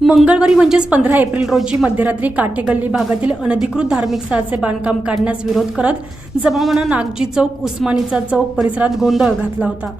मंगळवारी म्हणजेच पंधरा एप्रिल रोजी मध्यरात्री काटेगल्ली भागातील अनधिकृत धार्मिक स्थळाचे बांधकाम काढण्यास विरोध करत जमावानं नागजी चौक उस्मानीचा चौक परिसरात गोंधळ घातला होता.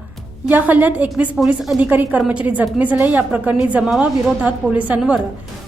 या हल्ल्यात एकवीस पोलीस अधिकारी कर्मचारी जखमी झाले. या प्रकरणी जमावाविरोधात पोलिसांवर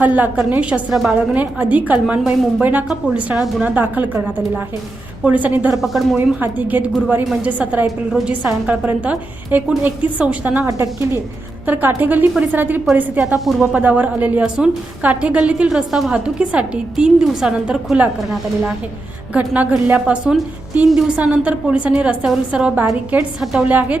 हल्ला करणे शस्त्र बाळगणे अधिक कलमांमुळे मुंबई नाका पोलीस ठाण्यात गुन्हा दाखल करण्यात आलेला आहे. पोलिसांनी धरपकड मोहीम हाती घेत गुरुवारी म्हणजे सतरा एप्रिल रोजी सायंकाळपर्यंत एकूण एकतीस संशयितांना अटक केली. तर काठेगल्ली परिसरातील परिस्थिती आता पूर्वपदावर आलेली असून काठेगल्लीतील रस्ता वाहतुकीसाठी तीन दिवसानंतर खुला करण्यात आलेला आहे. घटना घडल्यापासून तीन दिवसानंतर पोलिसांनी रस्त्यावरील सर्व बॅरिकेड्स हटवले आहेत.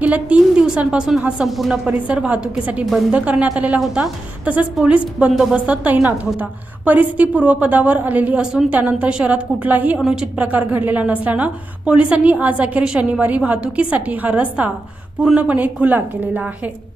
गेल्या तीन दिवसांपासून हा संपूर्ण परिसर वाहतुकीसाठी बंद करण्यात आलेला होता तसेच पोलीस बंदोबस्त तैनात होता. परिस्थिती पूर्वपदावर आलेली असून त्यानंतर शहरात कुठलाही अनुचित प्रकार घडलेला नसल्यानं पोलिसांनी आज अखेर शनिवारी वाहतुकीसाठी हा रस्ता पूर्णपणे खुला केलेला आहे.